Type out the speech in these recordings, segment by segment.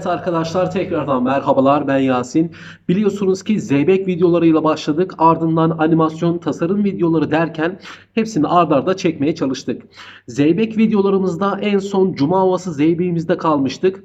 Evet arkadaşlar tekrardan merhabalar ben Yasin. Biliyorsunuz ki Zeybek videolarıyla başladık. Ardından animasyon tasarım videoları derken hepsini ard arda çekmeye çalıştık. Zeybek videolarımızda en son Cuma havası Zeybeğimizde kalmıştık.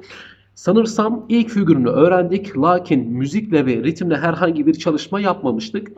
Sanırsam ilk figürünü öğrendik lakin müzikle ve ritimle herhangi bir çalışma yapmamıştık.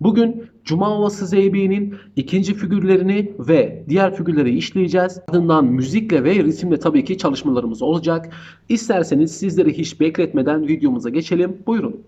Bugün Cuma Havası Zeybeği'nin ikinci figürlerini ve diğer figürleri işleyeceğiz. Ardından müzikle ve ritimle tabii ki çalışmalarımız olacak. İsterseniz sizleri hiç bekletmeden videomuza geçelim. Buyurun.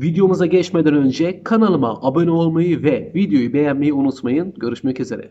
Videomuza geçmeden önce kanalıma abone olmayı ve videoyu beğenmeyi unutmayın. Görüşmek üzere.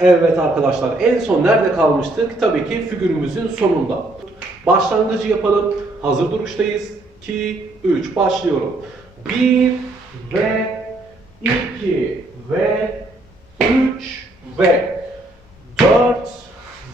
Evet arkadaşlar en son nerede kalmıştık? Tabii ki figürümüzün sonunda. Başlangıcı yapalım. Hazır duruştayız. 2, 3 başlıyorum. 1 ve 2 ve 3 ve 4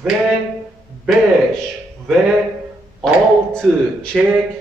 ve 5 ve 6 çek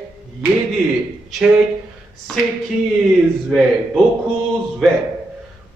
7 çek 8 ve 9 ve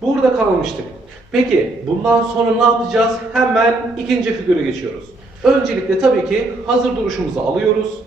burada kalmıştık. Peki bundan sonra ne yapacağız? Hemen ikinci figüre geçiyoruz. Öncelikle tabii ki hazır duruşumuzu alıyoruz.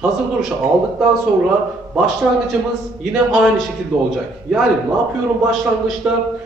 Hazır duruşu aldıktan sonra başlangıcımız yine aynı şekilde olacak. Yani ne yapıyorum başlangıçta?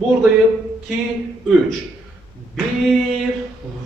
Buradayım 2 3 1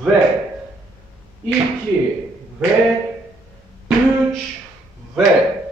ve 2 ve 3 ve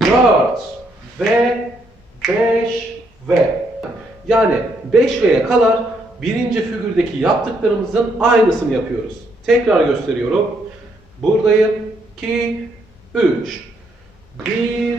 4 ve 5 ve yani 5 V'ye kadar birinci figürdeki yaptıklarımızın aynısını yapıyoruz. Tekrar gösteriyorum. Buradayım. 2, 3. 1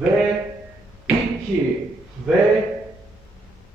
ve 2 ve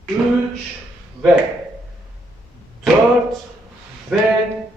3 ve 4 ve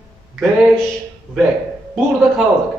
5 ve burada kaldık.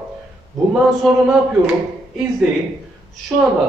Bundan sonra ne yapıyorum? İzleyin. Şu anda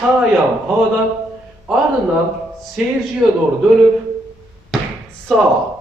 sağ ayağım havada. Ardından seyirciye doğru dönüp sağ,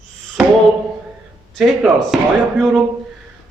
sol, tekrar sağ yapıyorum.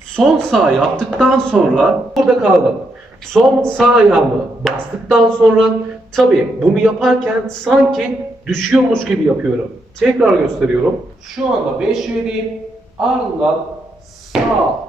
Son sağ yaptıktan sonra burada kaldım. Son sağ ayağımı bastıktan sonra tabi bunu yaparken sanki düşüyormuş gibi yapıyorum. Tekrar gösteriyorum. Şu anda 5 üyedeyim. Ardından sağ,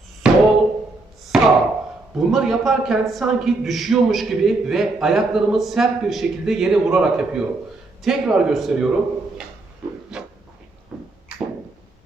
sol, sağ. Bunları yaparken sanki düşüyormuş gibi ve ayaklarımı sert bir şekilde yere vurarak yapıyorum. Tekrar gösteriyorum.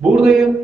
Buradayım.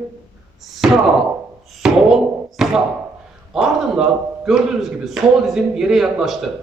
Sağ, sol, sağ. Ardından gördüğünüz gibi sol dizim yere yaklaştı.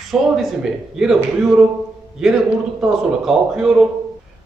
Sol dizimi yere vuruyorum. Yere vurduktan sonra kalkıyorum.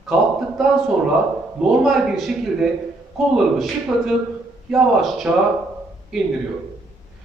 Kalktıktan sonra normal bir şekilde kollarımı şıklatıp yavaşça indiriyorum.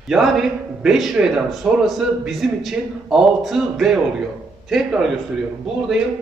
Yani 5V'den sonrası bizim için 6V oluyor. Tekrar gösteriyorum. Buradayım.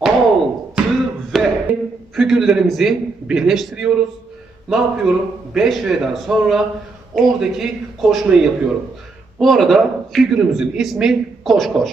6V. Figürlerimizi birleştiriyoruz. Ne yapıyorum? 5V'den sonra oradaki koşmayı yapıyorum. Bu arada figürümüzün ismi Koş Koş.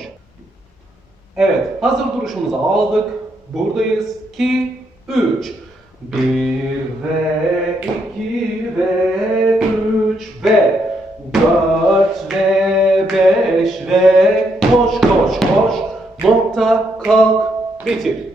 Evet, hazır duruşumuzu aldık. Buradayız. 2, 3. 1 ve 2 ve 3 ve 4 ve 5 ve koş koş koş. Nokta kalk bitir.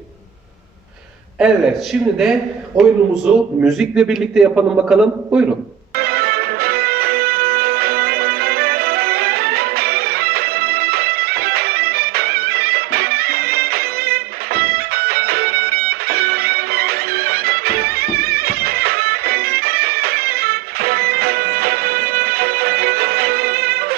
Evet, şimdi de oyunumuzu müzikle birlikte yapalım bakalım. Buyurun.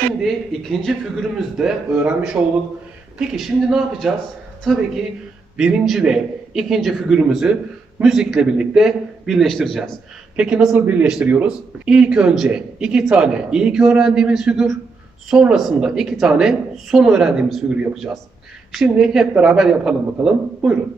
Şimdi ikinci figürümüzde öğrenmiş olduk. Peki şimdi ne yapacağız? Tabii ki birinci ve ikinci figürümüzü müzikle birlikte birleştireceğiz. Peki nasıl birleştiriyoruz? İlk önce iki tane ilk öğrendiğimiz figür, sonrasında iki tane son öğrendiğimiz figürü yapacağız. Şimdi hep beraber yapalım bakalım. Buyurun.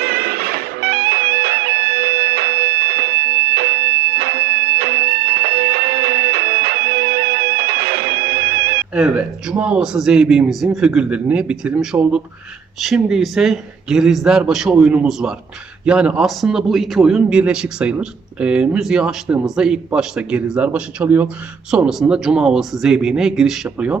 Evet, Cuma Ovası Zeybeğimizin figürlerini bitirmiş olduk. Şimdi ise Gerizler Başı oyunumuz var. Yani aslında bu iki oyun birleşik sayılır. E, müziği açtığımızda ilk başta Gerizler Başı çalıyor. Sonrasında Cuma Ovası Zeybeğine giriş yapılıyor.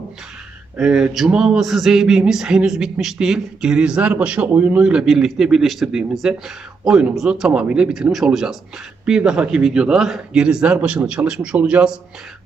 E, Cuma Havası Zeybeğimiz henüz bitmiş değil. Gerizler Başı oyunuyla birlikte birleştirdiğimizde oyunumuzu tamamıyla bitirmiş olacağız. Bir dahaki videoda Gerizler Başı'nı çalışmış olacağız.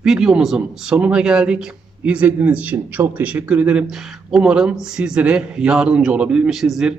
Videomuzun sonuna geldik. İzlediğiniz için çok teşekkür ederim. Umarım sizlere yardımcı olabilmişizdir.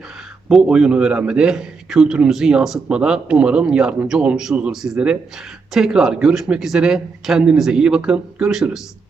Bu oyunu öğrenmede, kültürümüzü yansıtmada umarım yardımcı olmuşuzdur sizlere. Tekrar görüşmek üzere. Kendinize iyi bakın. Görüşürüz.